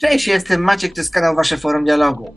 Cześć, jestem Maciek, to jest kanał Wasze Forum Dialogu.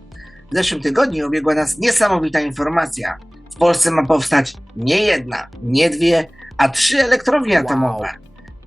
W zeszłym tygodniu obiegła nas niesamowita informacja. W Polsce ma powstać nie jedna, nie dwie, a trzy elektrownie Wow. atomowe.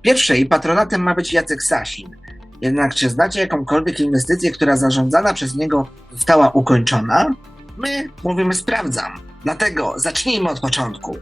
Pierwszej patronatem ma być Jacek Sasin. Jednak czy znacie jakąkolwiek inwestycję, która zarządzana przez niego została ukończona? My mówimy sprawdzam. Dlatego zacznijmy od początku.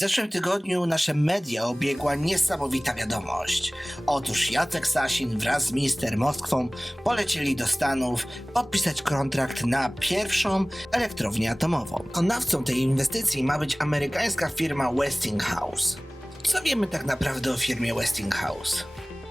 W zeszłym tygodniu nasze media obiegła niesamowita wiadomość. Otóż Jacek Sasin wraz z minister Moskwą polecieli do Stanów podpisać kontrakt na pierwszą elektrownię atomową. Konawcą tej inwestycji ma być amerykańska firma Westinghouse. Co wiemy tak naprawdę o firmie Westinghouse?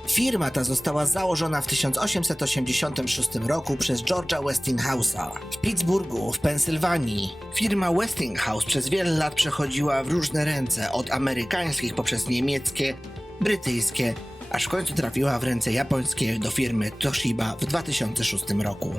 Firma ta została założona w 1886 roku przez George'a Westinghouse'a w Pittsburghu w Pensylwanii. Firma Westinghouse przez wiele lat przechodziła w różne ręce, od amerykańskich poprzez niemieckie, brytyjskie, aż w końcu trafiła w ręce japońskie do firmy Toshiba w 2006 roku.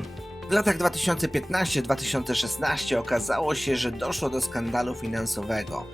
W latach 2015-2016 okazało się, że doszło do skandalu finansowego.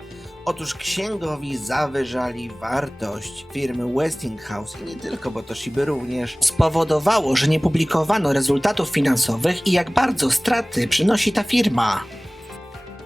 Otóż księgowi zawyżali wartość firmy Westinghouse i nie tylko, bo Toshiba również spowodowało, że nie publikowano rezultatów finansowych i jak bardzo straty przynosi ta firma.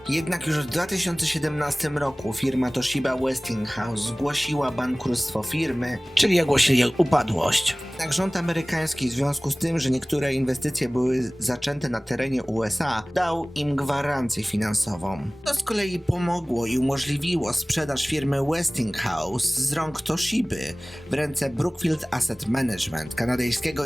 Jednak już w 2017 roku firma Toshiba Westinghouse zgłosiła bankructwo firmy, czyli ogłosili jej upadłość. Jednak rząd amerykański w związku z tym, że niektóre inwestycje były zaczęte na terenie USA, dał im gwarancję finansową. To z kolei pomogło i umożliwiło sprzedaż firmy Westinghouse z rąk Toshiby w ręce Brookfield Asset Management, kanadyjskiego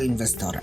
inwestora.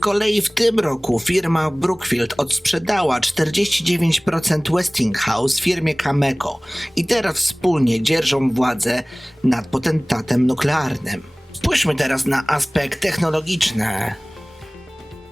Kolei w tym roku firma Brookfield odsprzedała 49% Westinghouse firmie Cameco i teraz wspólnie dzierżą władzę nad potentatem nuklearnym. Spójrzmy teraz na aspekt technologiczny.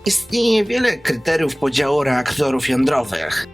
Istnieje wiele kryteriów podziału reaktorów jądrowych.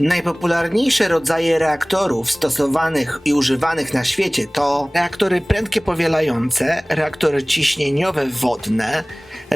Najpopularniejsze rodzaje reaktorów stosowanych i używanych na świecie to reaktory prędkie powielające, reaktory ciśnieniowe wodne,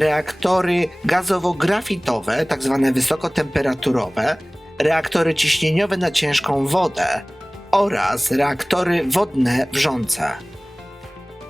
reaktory gazowo-grafitowe, tzw. wysokotemperaturowe, reaktory ciśnieniowe na ciężką wodę oraz reaktory wodne wrzące.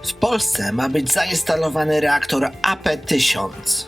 W Polsce ma być zainstalowany reaktor AP1000.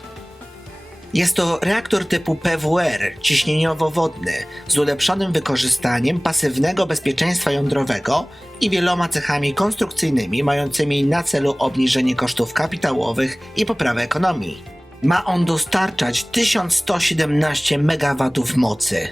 Jest to reaktor typu PWR ciśnieniowo-wodny z ulepszonym wykorzystaniem pasywnego bezpieczeństwa jądrowego i wieloma cechami konstrukcyjnymi mającymi na celu obniżenie kosztów kapitałowych i poprawę ekonomii. Ma on dostarczać 1117 MW mocy.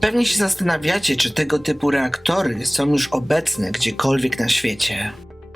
Pewnie się zastanawiacie, czy tego typu reaktory są już obecne gdziekolwiek na świecie.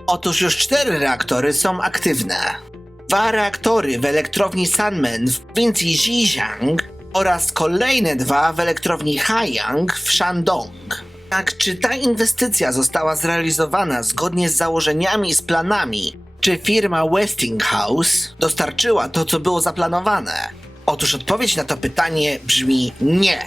Otóż już cztery reaktory są aktywne dwa reaktory w elektrowni Sanmen w prowincji Xizang oraz kolejne dwa w elektrowni Haiyang w Shandong. Tak, czy ta inwestycja została zrealizowana zgodnie z założeniami i z planami? Czy firma Westinghouse dostarczyła to, co było zaplanowane? Otóż odpowiedź na to pytanie brzmi nie.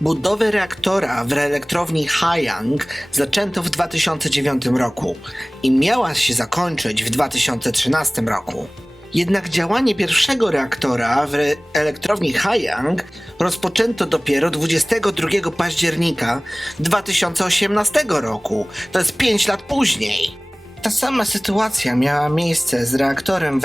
Budowę reaktora w elektrowni Haiyang zaczęto w 2009 roku i miała się zakończyć w 2013 roku. Jednak działanie pierwszego reaktora w elektrowni Haiyang rozpoczęto dopiero 22 października 2018 roku. To jest 5 lat później. Ta sama sytuacja miała miejsce z reaktorem w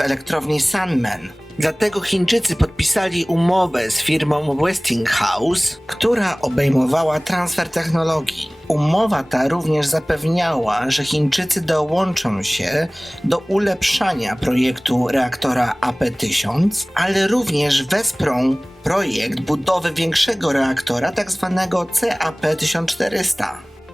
elektrowni Sanmen. Dlatego Chińczycy podpisali umowę z firmą Westinghouse, która obejmowała transfer technologii. Umowa ta również zapewniała, że Chińczycy dołączą się do ulepszania projektu reaktora AP1000, ale również wesprą projekt budowy większego reaktora, tak tzw. CAP1400.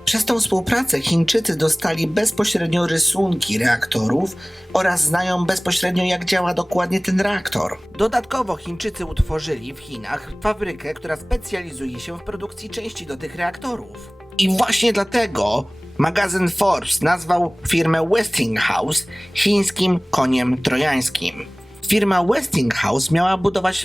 Przez tą współpracę Chińczycy dostali bezpośrednio rysunki reaktorów oraz znają bezpośrednio jak działa dokładnie ten reaktor. Dodatkowo Chińczycy utworzyli w Chinach fabrykę, która specjalizuje się w produkcji części do tych reaktorów. I właśnie dlatego magazyn Forbes nazwał firmę Westinghouse chińskim koniem trojańskim. Firma Westinghouse miała budować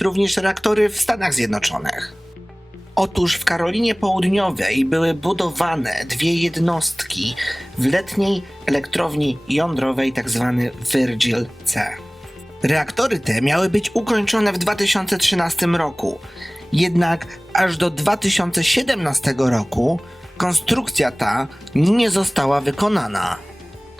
również reaktory w Stanach Zjednoczonych. Otóż w Karolinie Południowej były budowane dwie jednostki w letniej elektrowni jądrowej tzw. Virgil C. Reaktory te miały być ukończone w 2013 roku, jednak aż do 2017 roku konstrukcja ta nie została wykonana.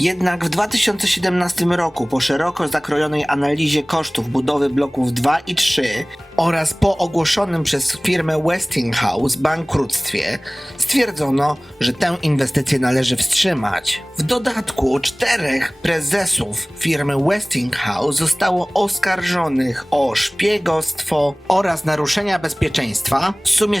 Jednak w 2017 roku, po szeroko zakrojonej analizie kosztów budowy bloków 2 i 3 oraz po ogłoszonym przez firmę Westinghouse bankructwie, stwierdzono, że tę inwestycję należy wstrzymać. W dodatku czterech prezesów firmy Westinghouse zostało oskarżonych o szpiegostwo oraz naruszenia bezpieczeństwa, w sumie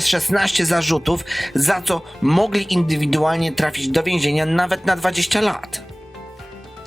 16 zarzutów, za co mogli indywidualnie trafić do więzienia nawet na 20 lat.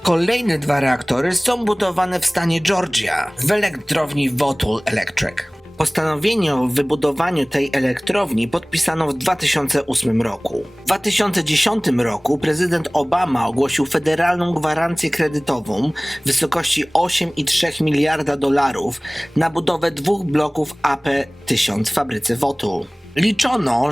Kolejne dwa reaktory są budowane w stanie Georgia w elektrowni Votul Electric. Postanowienie o wybudowaniu tej elektrowni podpisano w 2008 roku. W 2010 roku prezydent Obama ogłosił federalną gwarancję kredytową w wysokości 8,3 miliarda dolarów na budowę dwóch bloków AP-1000 w fabryce Votul. Liczono,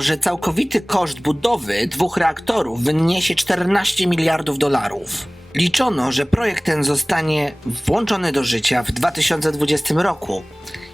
że całkowity koszt budowy dwóch reaktorów wyniesie 14 miliardów dolarów. Liczono, że projekt ten zostanie włączony do życia w 2020 roku.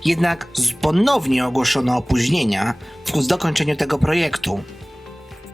Jednak ponownie ogłoszono opóźnienia w dokończeniu tego projektu.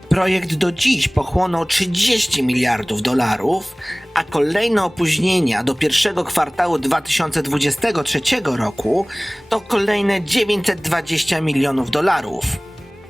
Projekt do dziś pochłonął 30 miliardów dolarów, a kolejne opóźnienia do pierwszego kwartału 2023 roku to kolejne 920 milionów dolarów.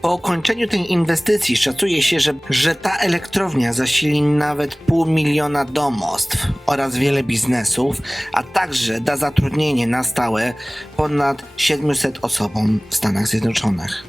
Po ukończeniu tej inwestycji szacuje się, że, że ta elektrownia zasili nawet pół miliona domostw oraz wiele biznesów, a także da zatrudnienie na stałe ponad 700 osobom w Stanach Zjednoczonych.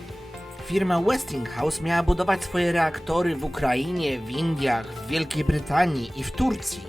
Firma Westinghouse miała budować swoje reaktory w Ukrainie, w Indiach, w Wielkiej Brytanii i w Turcji.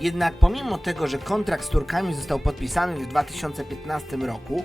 Jednak pomimo tego, że kontrakt z Turkami został podpisany w 2015 roku,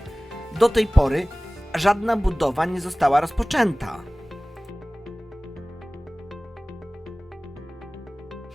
do tej pory żadna budowa nie została rozpoczęta.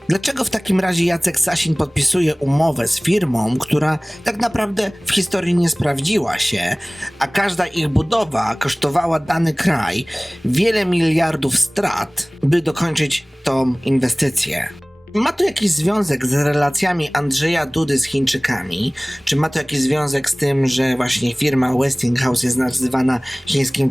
Dlaczego w takim razie Jacek Sasin podpisuje umowę z firmą, która tak naprawdę w historii nie sprawdziła się, a każda ich budowa kosztowała dany kraj wiele miliardów strat, by dokończyć tą inwestycję? Ma to jakiś związek z relacjami Andrzeja Dudy z Chińczykami? Czy ma to jakiś związek z tym, że właśnie firma Westinghouse jest nazywana chińskim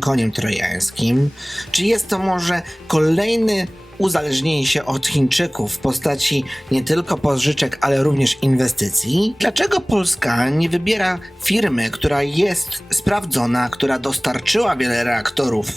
koniem trojańskim? Czy jest to może kolejny uzależnienie się od Chińczyków w postaci nie tylko pożyczek, ale również inwestycji? Dlaczego Polska nie wybiera firmy, która jest sprawdzona, która dostarczyła wiele reaktorów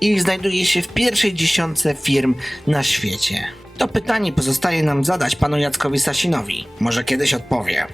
i znajduje się w pierwszej dziesiątce firm na świecie? To pytanie pozostaje nam zadać panu Jackowi Sasinowi. Może kiedyś odpowie.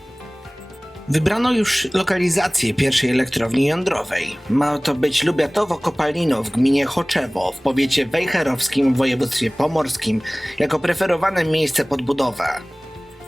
Wybrano już lokalizację pierwszej elektrowni jądrowej. Ma to być Lubiatowo-Kopalino w gminie Choczewo w powiecie wejherowskim w województwie pomorskim jako preferowane miejsce pod budowę.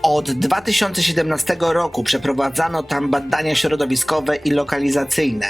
Od 2017 roku przeprowadzano tam badania środowiskowe i lokalizacyjne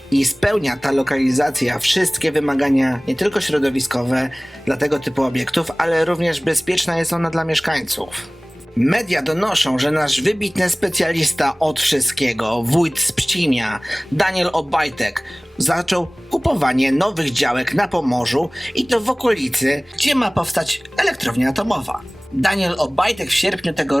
i spełnia ta lokalizacja wszystkie wymagania nie tylko środowiskowe dla tego typu obiektów, ale również bezpieczna jest ona dla mieszkańców. Media donoszą, że nasz wybitny specjalista od wszystkiego, wójt z Pcimia, Daniel Obajtek, zaczął kupowanie nowych działek na Pomorzu i to w okolicy, gdzie ma powstać elektrownia atomowa. Daniel Obajtek w sierpniu tego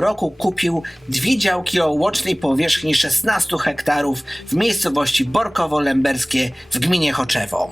roku kupił dwie działki o łącznej powierzchni 16 hektarów w miejscowości Borkowo-Lęberskie w gminie Choczewo.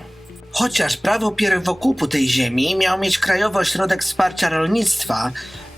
Chociaż prawo pierwokupu tej ziemi miał mieć Krajowy Ośrodek Wsparcia Rolnictwa,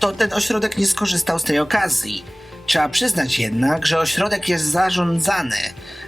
to ten ośrodek nie skorzystał z tej okazji. Trzeba przyznać jednak, że ośrodek jest zarządzany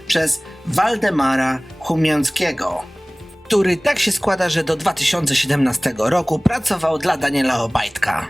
przez Waldemara Chumiąckiego, który tak się składa, że do 2017 roku pracował dla Daniela Obajtka.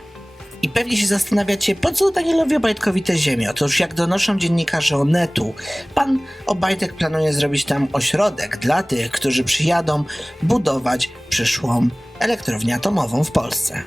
I pewnie się zastanawiacie, po co Danielowi Obajtkowi te ziemie? Otóż jak donoszą dziennikarze Onetu, pan Obajtek planuje zrobić tam ośrodek dla tych, którzy przyjadą budować przyszłą elektrownię atomową w Polsce.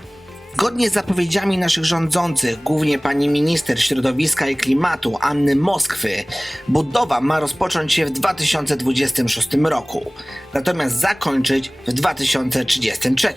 Zgodnie z zapowiedziami naszych rządzących, głównie pani minister środowiska i klimatu Anny Moskwy, budowa ma rozpocząć się w 2026 roku, natomiast zakończyć w 2033.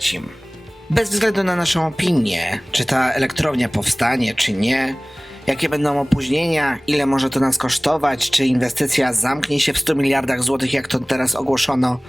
Bez względu na naszą opinię, czy ta elektrownia powstanie, czy nie, jakie będą opóźnienia, ile może to nas kosztować, czy inwestycja zamknie się w 100 miliardach złotych, jak to teraz ogłoszono,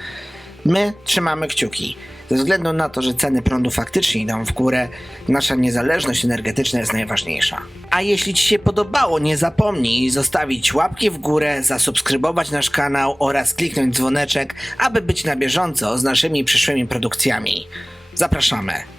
my trzymamy kciuki. Ze względu na to, że ceny prądu faktycznie idą w górę, nasza niezależność energetyczna jest najważniejsza. A jeśli Ci się podobało, nie zapomnij zostawić łapki w górę, zasubskrybować nasz kanał oraz kliknąć dzwoneczek, aby być na bieżąco z naszymi przyszłymi produkcjami. Zapraszamy.